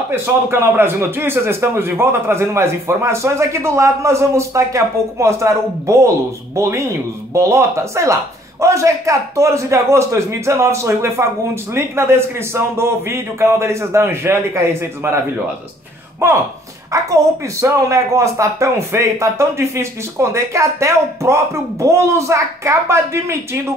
Olá pessoal do canal Brasil Notícias, estamos de volta trazendo mais informações. Aqui do lado nós vamos daqui a pouco mostrar o bolos, bolinhos, bolota, sei lá. Hoje é 14 de agosto de 2019, sou Rile Fagundes, link na descrição do vídeo, canal Delícias da Angélica, receitas maravilhosas. Bom, a corrupção, o negócio tá tão feio, tá tão difícil de esconder que até o próprio Boulos acaba admitindo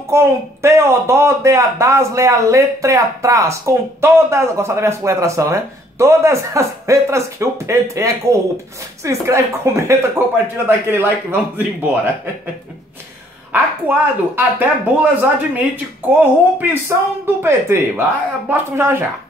com Teodoro de Adasle a letra atrás, com todas, gostaram da minha soletração, né? Todas as letras que o PT é corrupto. Se inscreve, comenta, compartilha, dá aquele like e vamos embora. Acuado, até Bulas admite corrupção do PT. Vai, mostro já já.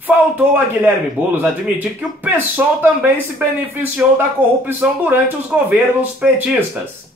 Faltou a Guilherme Boulos admitir que o PSOL também se beneficiou da corrupção durante os governos petistas.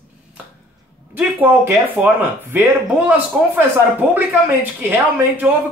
De qualquer forma, ver Bulas confessar publicamente que realmente houve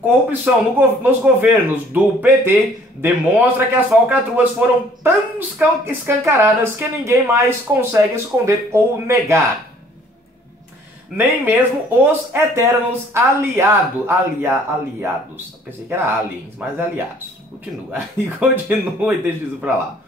corrupção no, nos governos do PT demonstra que as falcatruas foram tão escancaradas que ninguém mais consegue esconder ou negar nem mesmo os eternos aliados. Alia, aliados. Eu pensei que era aliens, mas é aliados. Continua. E continua e deixa isso pra lá.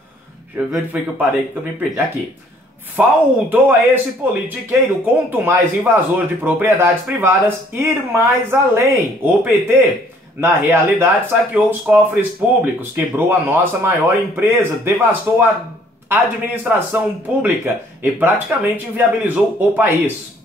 Deixa eu ver onde foi que eu parei que eu me perdi. Aqui. Faltou a esse politiqueiro, quanto mais invasor de propriedades privadas, ir mais além. O PT, na realidade, saqueou os cofres públicos, quebrou a nossa maior empresa, devastou a administração pública e praticamente inviabilizou o país.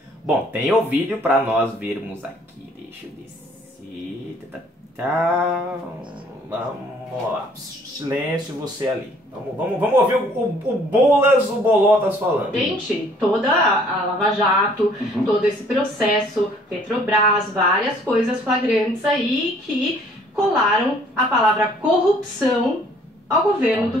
Bom, tem o vídeo para nós vermos aqui. Deixa eu descer. Tá, tá, tá. Vamos lá. Silêncio você ali. Vamos, vamos, vamos ouvir o, o, o Bolas, o Bolotas falando. Gente, toda a Lava Jato, uhum. todo esse processo, Petrobras, várias coisas flagrantes aí que colaram a palavra corrupção ao governo do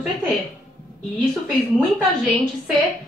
PT. E isso fez muita gente ser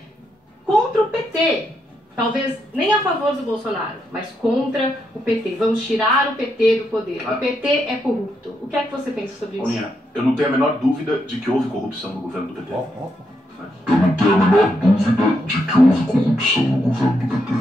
contra o PT, talvez nem a favor do Bolsonaro, mas contra o PT. Vamos tirar o PT do poder. O PT é corrupto. O que é que você pensa sobre isso? Boninha, eu não tenho a menor dúvida de que houve corrupção no governo do PT. Eu não tenho a menor dúvida de que houve corrupção no governo do PT.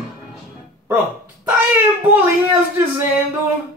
Pronto. Tá aí bolinhas dizendo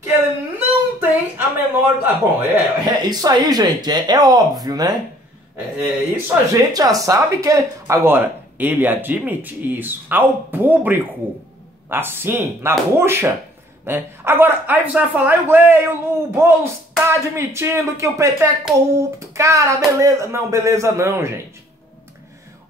que ele não tem a menor... Ah, bom, é, é isso aí, gente, é, é óbvio, né? É, é, isso a gente já sabe que... Agora, ele admite isso ao público, assim, na bucha, né? Agora, aí você vai falar, Glei, o Boulos está admitindo que o PT é corrupto. Cara, beleza. Não, beleza não, gente.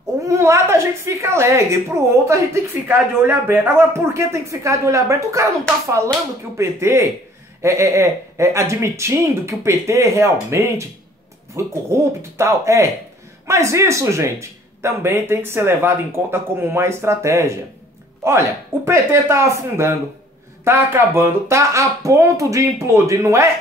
Um lado a gente fica alegre, pro outro a gente tem que ficar de olho aberto. Agora, por que tem que ficar de olho aberto? O cara não tá falando que o PT é, é, é, é admitindo que o PT realmente foi corrupto e tal. É. Mas isso, gente, também tem que ser levado em conta como uma estratégia. Olha, o PT está afundando, está acabando, está a ponto de implodir. Não é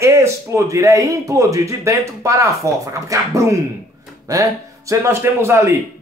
explodir, é implodir de dentro para fora. Cabrum! Né? Se nós temos ali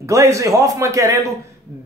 Glaze Hoffman querendo,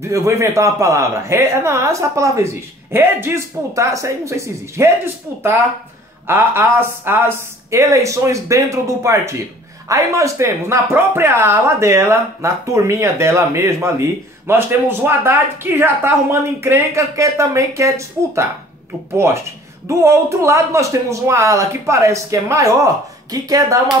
eu vou inventar uma palavra, re, não, essa palavra existe. Redisputar, isso aí não sei se existe. Redisputar a, as, as eleições dentro do partido. Aí nós temos na própria ala dela, na turminha dela mesma ali, nós temos o Haddad que já está arrumando encrenca que também quer disputar o poste. Do outro lado nós temos uma ala que parece que é maior, que quer dar uma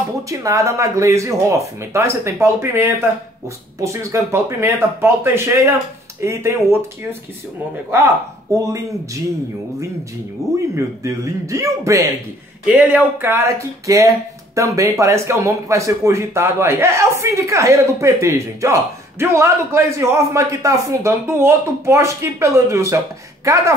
butinada na Glaze Hoffman. Então aí você tem Paulo Pimenta, os possíveis candidatos Paulo Pimenta, Paulo Teixeira e tem o outro que eu esqueci o nome agora. Ah, o Lindinho, o Lindinho. Ui, meu Deus, Lindinho Berg. Ele é o cara que quer também parece que é o nome que vai ser cogitado aí. É, é o fim de carreira do PT, gente. Ó, de um lado o Gleisi Hoffmann que tá afundando, do outro o poste que, pelo Deus do céu, cada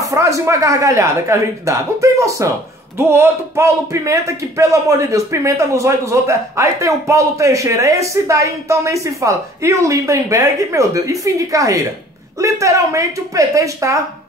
frase uma gargalhada que a gente dá. Não tem noção. Do outro, Paulo Pimenta, que pelo amor de Deus, pimenta nos olhos dos outros. Aí tem o Paulo Teixeira, esse daí então nem se fala. E o Lindenberg, meu Deus, e fim de carreira. Literalmente o PT está.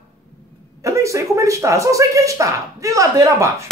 Eu nem sei como ele está, só sei que ele está, de ladeira abaixo.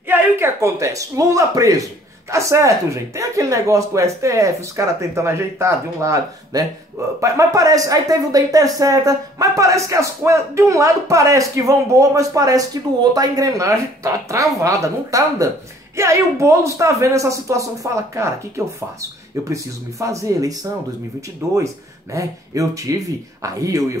E aí o que acontece? Lula preso. Tá certo, gente. Tem aquele negócio do STF, os caras tentando ajeitar de um lado, né? Mas parece. Aí teve o da Intercepta, mas parece que as coisas. De um lado parece que vão boa, mas parece que do outro a engrenagem tá travada, não tá andando. E aí o Boulos está vendo essa situação fala, cara, o que, que eu faço? Eu preciso me fazer, eleição 2022, né? Eu tive, aí eu, eu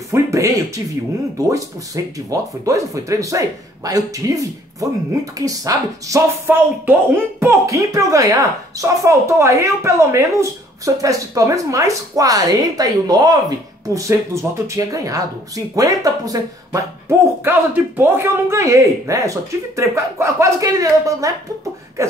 fui bem, eu tive 1, 2% de voto, foi 2 ou foi 3, não sei, mas eu tive, foi muito, quem sabe, só faltou um pouquinho para eu ganhar, só faltou aí eu pelo menos, se eu tivesse pelo menos mais 49 dos votos eu tinha ganhado, 50%, mas por causa de pouco eu não ganhei, né? Eu só tive 3, quase que ele, né?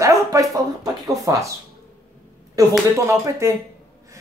Aí o rapaz fala, rapaz, o que, que eu faço? Eu vou detonar o PT.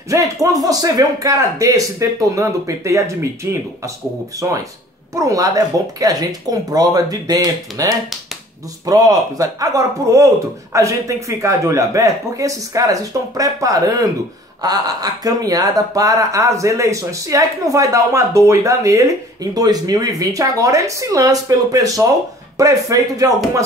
Gente, quando você vê um cara desse detonando o PT e admitindo as corrupções, por um lado é bom porque a gente comprova de dentro, né? Dos próprios. Agora, por outro, a gente tem que ficar de olho aberto porque esses caras estão preparando a, a, caminhada para as eleições. Se é que não vai dar uma doida nele em 2020, agora ele se lança pelo pessoal prefeito de alguma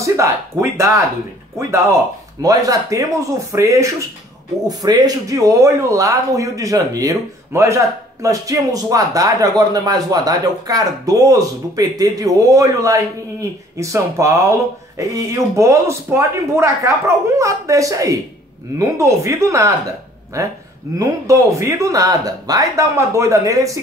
cidade. Cuidado, gente. Cuidado, ó. Nós já temos o Freixos o Freixo de olho lá no Rio de Janeiro. Nós já nós tínhamos o Haddad, agora não é mais o Haddad, é o Cardoso do PT de olho lá em, em, em São Paulo. E, e, o Boulos pode emburacar para algum lado desse aí. Não duvido nada, né? Não duvido nada. Vai dar uma doida nele esse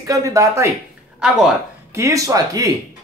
candidato aí. Agora, que isso aqui,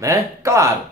né? Claro,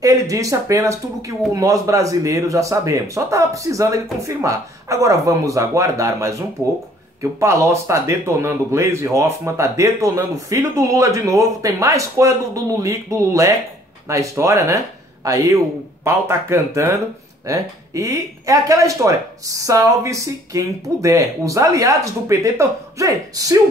ele disse apenas tudo que nós brasileiros já sabemos. Só estava precisando ele confirmar. Agora vamos aguardar mais um pouco, que o Palocci está detonando o Glaze Hoffman, está detonando o filho do Lula de novo. Tem mais coisa do, do Lulico, do Luleco na história, né? Aí o pau tá cantando, né? E é aquela história, salve-se quem puder. Os aliados do PT estão... Gente, se o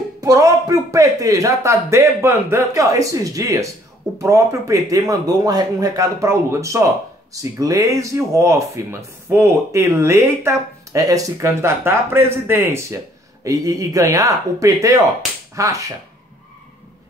próprio PT já está debandando... Porque, ó, esses dias o próprio PT mandou um recado para o Lula. Disse, ó, se Gleisi Hoffmann for eleita, é, é, se candidatar à presidência e, e, e ganhar, o PT, ó, racha.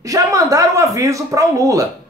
Já mandaram um aviso para o Lula.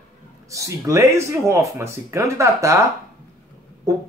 Se Gleisi Hoffmann se candidatar, o,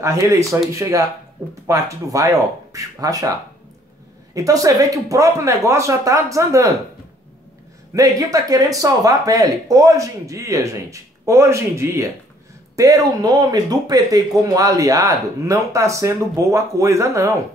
a reeleição e chegar, o partido vai, ó, rachar. Então você vê que o próprio negócio já está desandando. Neguinho tá querendo salvar a pele. Hoje em dia, gente, hoje em dia, ter o nome do PT como aliado não tá sendo boa coisa, não.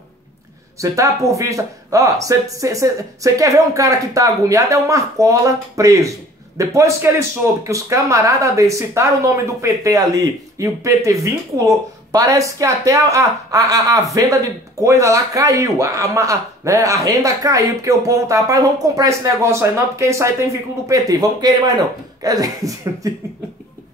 Você tá por vista. Ó, você quer ver um cara que tá agoniado? É o Marcola preso. Depois que ele soube que os camaradas dele citaram o nome do PT ali e o PT vinculou, Parece que até a, a, a, a, venda de coisa lá caiu, a, a, né, a renda caiu, porque o povo tá, rapaz, vamos comprar esse negócio aí não, porque isso aí tem vínculo do PT, vamos querer mais não. Quer dizer,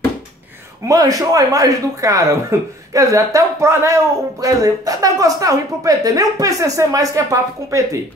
manchou a imagem do cara, quer dizer, até o PRO, né, o, quer dizer, o negócio tá ruim pro PT, nem o PCC mais quer papo com o PT.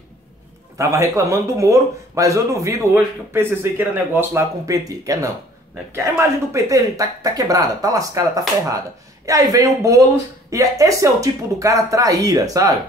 Tava reclamando do Moro, mas eu duvido hoje que o PCC queira negócio lá com o PT, quer não. Né? Porque a imagem do PT, gente, tá, tá quebrada, tá lascada, tá ferrada. E aí vem o Boulos, e é, esse é o tipo do cara traíra, sabe?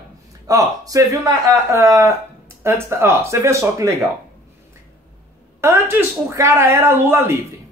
Ó, você viu na. A, a, antes, ó, você vê só que legal. Antes o cara era Lula livre.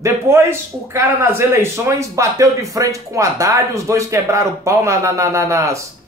Depois o cara nas eleições bateu de frente com Haddad, os dois quebraram o pau na, na, na, nas.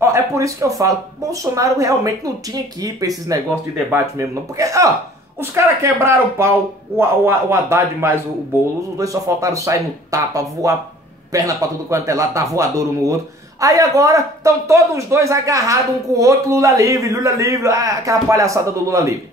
Ó, é por isso que eu falo, Bolsonaro realmente não tinha que ir pra esses negócios de debate mesmo, não. Porque, ó, os caras quebraram o pau, o, o, o Haddad mais o, o Boulos, os dois só faltaram sair no tapa, voar perna pra tudo quanto é tá voador um no outro. Aí agora estão todos os dois agarrados um com o outro, Lula livre, Lula livre, ah, aquela palhaçada do Lula livre.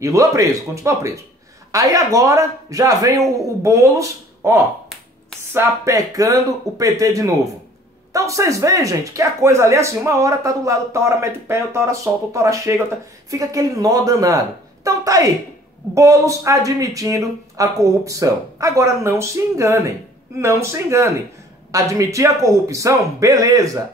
E Lula preso, continua preso. Aí agora já vem o, o Boulos, ó, sapecando o PT de novo. Então vocês veem, gente, que a coisa ali é assim, uma hora tá do lado, outra hora mete o pé, outra hora solta, outra hora chega, outra... fica aquele nó danado. Então tá aí, Boulos admitindo a corrupção. Agora não se enganem. Não se engane. Admitir a corrupção, beleza.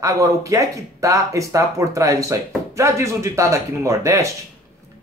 Agora, o que é que tá, está por trás disso aí? Já diz o ditado aqui no Nordeste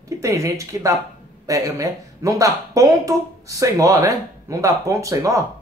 que tem gente que dá, é, é, não dá ponto sem nó, né? Não dá ponto sem nó?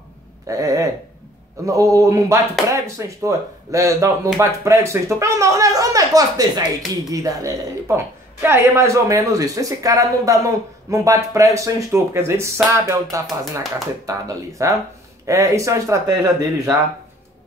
É, é. É. Ou não bate prego. É, não bate prego. Não, não, não, um negócio desse aí que, que dá. É, bom, que aí é mais ou menos isso. Esse cara não, dá, não, não bate prego sem estouro. Quer dizer, ele sabe onde tá fazendo a cacetada ali, sabe? É, isso é uma estratégia dele já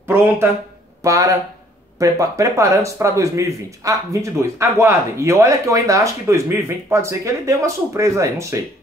pronta para prepa, preparando-se para 2020. Ah, 22. Aguardem. E olha que eu ainda acho que 2020 pode ser que ele dê uma surpresa aí, não sei.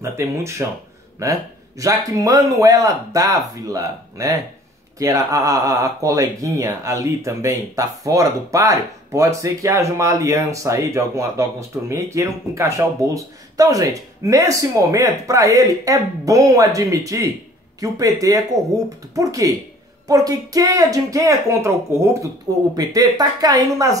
Ainda tem muito chão, né? Já que Manuela Dávila, né, que era a, a, a coleguinha ali também, tá fora do páreo, pode ser que haja uma aliança aí de, alguma, de alguns turminhos e queiram encaixar o bolso. Então, gente, nesse momento, para ele, é bom admitir que o PT é corrupto. Por quê? Porque quem é, quem é contra o corrupto, o PT, tá caindo nas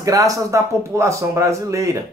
graças da população brasileira.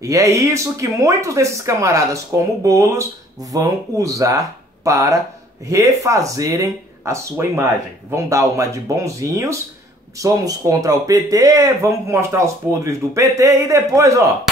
E é isso que muitos desses camaradas, como Bolos, vão usar para refazerem a sua imagem. Vão dar uma de bonzinhos, somos contra o PT, vamos mostrar os podres do PT e depois, ó,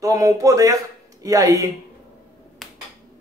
tomam o poder e aí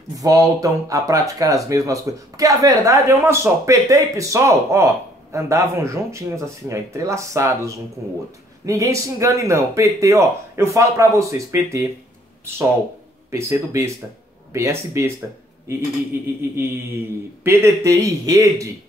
voltam a praticar as mesmas coisas. Porque a verdade é uma só, PT e PSOL, ó, andavam juntinhos assim, ó, entrelaçados um com o outro. Ninguém se engane não, PT, ó, eu falo para vocês, PT, PSOL, PC do besta, PS besta, e, e, e, PDT e rede,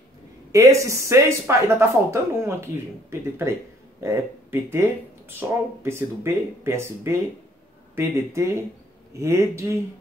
esses seis. Ainda tá faltando um aqui, gente. Peraí. É PT, PSOL, PCdoB, PSB, PDT, rede.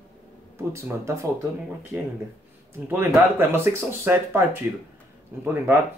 Putz, mano, tá faltando um aqui ainda. Não tô lembrado qual é, mas sei que são sete partidos. Não tô lembrado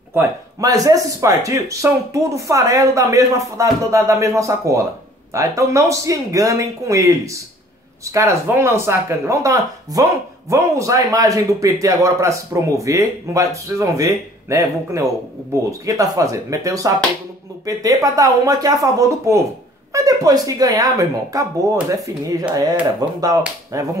qual é. Mas esses partidos são tudo farelo da mesma, da, da, da mesma sacola. Tá? Então não se enganem com eles. Os caras vão lançar vão dar vão vão usar a imagem do PT agora para se promover, não vai, vocês vão ver, né, vão, né, o, o Boulos, o que ele tá fazendo? Metendo o no, no PT para dar uma que é a favor do povo. Mas depois que ganhar, meu irmão, acabou, Zé Fini já era. Vamos dar, né, vamos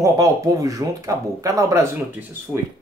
roubar o povo junto, acabou. Canal Brasil Notícias, fui.